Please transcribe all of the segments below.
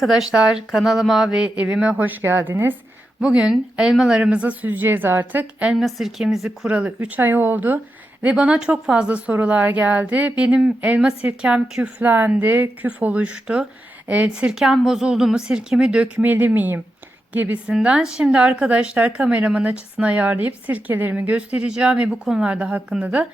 arkadaşlar kanalıma ve evime hoş geldiniz. Bugün elmalarımızı süzeceğiz artık. Elma sirkemizi kuralı 3 ay oldu ve bana çok fazla sorular geldi. Benim elma sirkem küflendi, küf oluştu. E, sirkem bozuldu mu, sirkemi dökmeli miyim gibisinden. Şimdi arkadaşlar kameraman açısını ayarlayıp sirkelerimi göstereceğim ve bu konularda hakkında da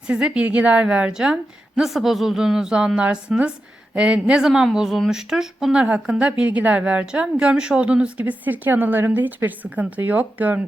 size bilgiler vereceğim. Nasıl bozulduğunuzu anlarsınız. Ee, ne zaman bozulmuştur? Bunlar hakkında bilgiler vereceğim. Görmüş olduğunuz gibi sirke anılarımda hiçbir sıkıntı yok. Gör,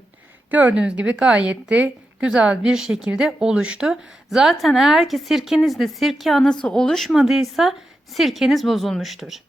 gördüğünüz gibi gayet de güzel bir şekilde oluştu. Zaten eğer ki sirkenizde sirke anası oluşmadıysa sirkeniz bozulmuştur.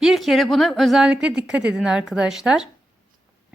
Bir kere buna özellikle dikkat edin arkadaşlar.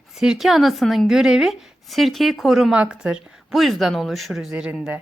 Sirke anasının görevi sirkeyi korumaktır. Bu yüzden oluşur üzerinde.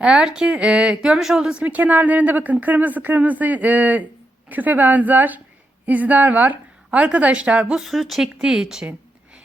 Eğer ki e, görmüş olduğunuz gibi kenarlarında bakın kırmızı kırmızı e, küfe benzer izler var. Arkadaşlar bu suyu çektiği için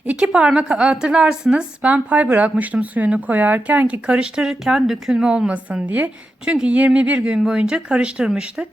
iki parmak hatırlarsınız ben pay bırakmıştım suyunu koyarken ki karıştırırken dökülme olmasın diye. Çünkü 21 gün boyunca karıştırmıştık.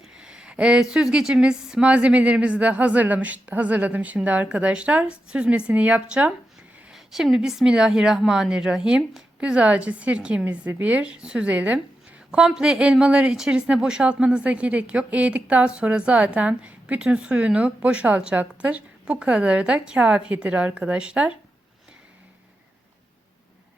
E, süzgecimiz malzemelerimizi de hazırlamış hazırladım şimdi arkadaşlar. Süzmesini yapacağım. Şimdi Bismillahirrahmanirrahim. Güzelce sirkemizi bir süzelim. Komple elmaları içerisine boşaltmanıza gerek yok. Eğdikten sonra zaten bütün suyunu boşaltacaktır. Bu kadarı da kafidir arkadaşlar.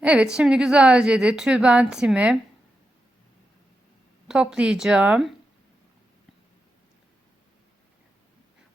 Evet şimdi güzelce de tülbentimi toplayacağım.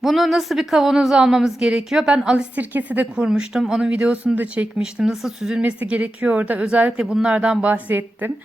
Bunu nasıl bir kavanoz almamız gerekiyor? Ben alis sirkesi de kurmuştum. Onun videosunu da çekmiştim. Nasıl süzülmesi gerekiyor orada. Özellikle bunlardan bahsettim.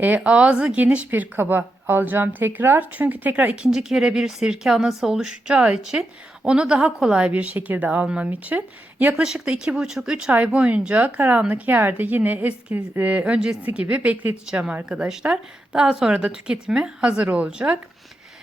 E, ağzı geniş bir kaba alacağım tekrar. Çünkü tekrar ikinci kere bir sirke anası oluşacağı için onu daha kolay bir şekilde almam için. Yaklaşık da 2,5-3 ay boyunca karanlık yerde yine eski e, öncesi gibi bekleteceğim arkadaşlar. Daha sonra da tüketimi hazır olacak.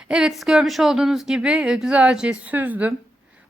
Evet görmüş olduğunuz gibi e, güzelce süzdüm.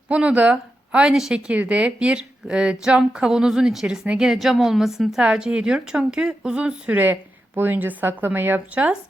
Bunu da aynı şekilde bir e, cam kavanozun içerisine gene cam olmasını tercih ediyorum. Çünkü uzun süre boyunca saklama yapacağız.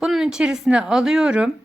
Bunun içerisine alıyorum.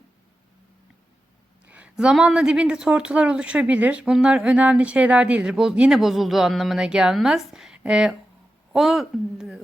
Zamanla dibinde tortular oluşabilir. Bunlar önemli şeyler değildir. Yine bozulduğu anlamına gelmez. E, o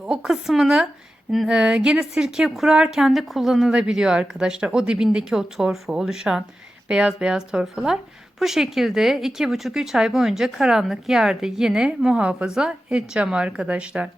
o kısmını e, gene sirke kurarken de kullanılabiliyor arkadaşlar. O dibindeki o torfu oluşan beyaz beyaz torfular. Bu şekilde 2,5-3 ay boyunca karanlık yerde yine muhafaza edeceğim arkadaşlar.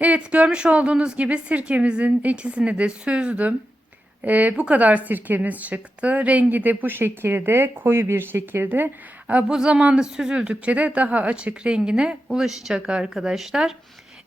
Evet görmüş olduğunuz gibi sirkemizin ikisini de süzdüm. Ee, bu kadar sirkemiz çıktı. Rengi de bu şekilde koyu bir şekilde. Ee, bu zamanda süzüldükçe de daha açık rengine ulaşacak arkadaşlar.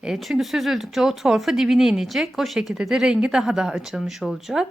E, çünkü süzüldükçe o torfu dibine inecek. O şekilde de rengi daha da açılmış olacak.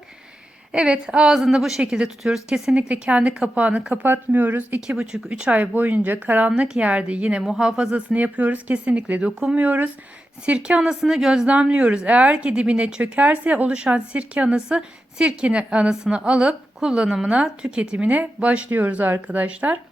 Evet ağzında bu şekilde tutuyoruz. Kesinlikle kendi kapağını kapatmıyoruz. 2,5-3 ay boyunca karanlık yerde yine muhafazasını yapıyoruz. Kesinlikle dokunmuyoruz. Sirke anasını gözlemliyoruz. Eğer ki dibine çökerse oluşan sirke anası sirke anasını alıp kullanımına tüketimine başlıyoruz arkadaşlar.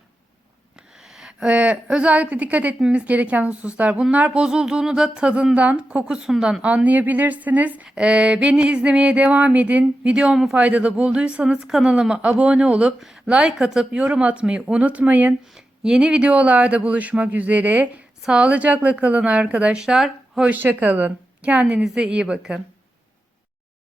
Ee, özellikle dikkat etmemiz gereken hususlar bunlar. Bozulduğunu da tadından, kokusundan anlayabilirsiniz. Ee, beni izlemeye devam edin. Videomu faydalı bulduysanız kanalıma abone olup like atıp yorum atmayı unutmayın. Yeni videolarda buluşmak üzere. Sağlıcakla kalın arkadaşlar. Hoşça kalın. Kendinize iyi bakın.